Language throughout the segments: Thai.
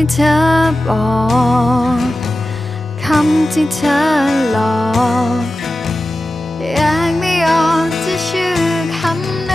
ำที่เธอบอกคำที่เธอหลอกอยากไม่ออกจะชื่อคำไหน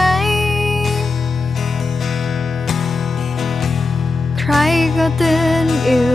ใครก็เตือนอยู่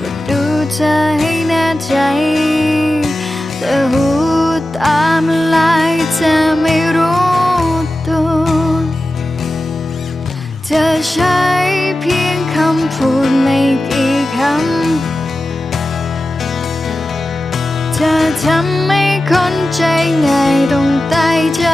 ว่าดูเธอให้แน่ใจ แต่หูตามลายเธอไม่รู้ตัวเธอใช้เพียงคำ พูดไม่กี่คำ เธอทำให้คนใจง่ายต้องตายใจ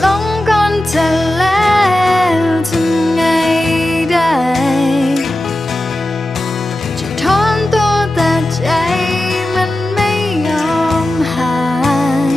หลงก่อนเธอแล้วทำไงได้ จะทนตัวแต่ใจมันไม่ยอมหาย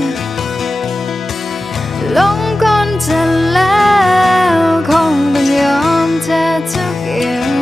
หลงก่อนเธอแล้ว ทุกอย่าง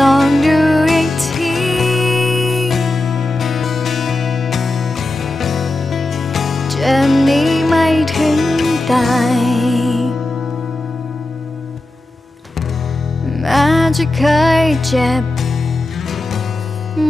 ลองดูอีกทีจะหนีไม่ถึงตายแม้จะเคยเจ็บ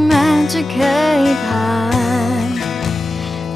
แม้จะเคยผ่าน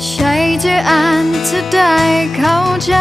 ใช่จะอ่านจะได้เข้าใจ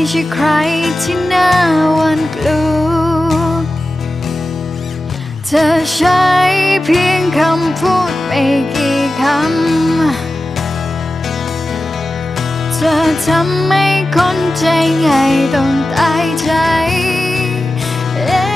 ใช่ใครที่น่าหวันกลัว เธอใช้เพียงคำพูดไม่กี่คำ เธอทำให้คนใจง่ายต้องตายใจเอ้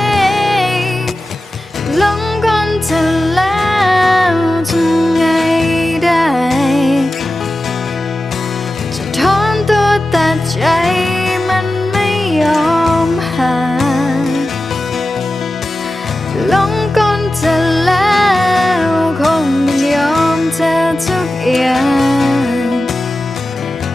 ยหลงก่อนเธอ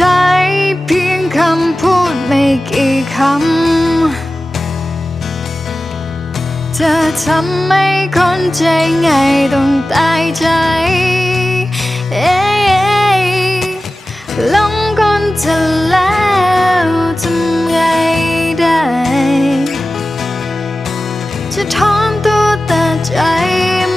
ใช้เพียงคำพูดไม่กี่คำ จะทำให้คนใจง่ายต้อง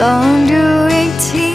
ลองดูอีกที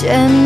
จะ